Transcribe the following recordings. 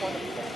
one of them.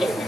Thank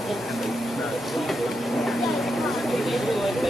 you.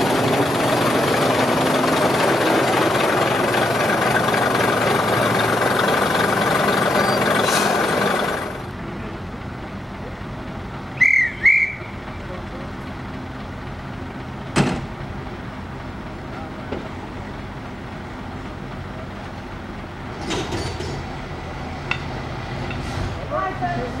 Thank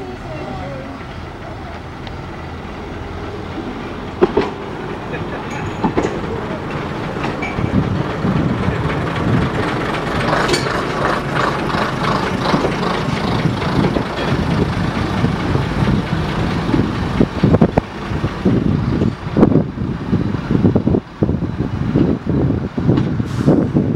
you.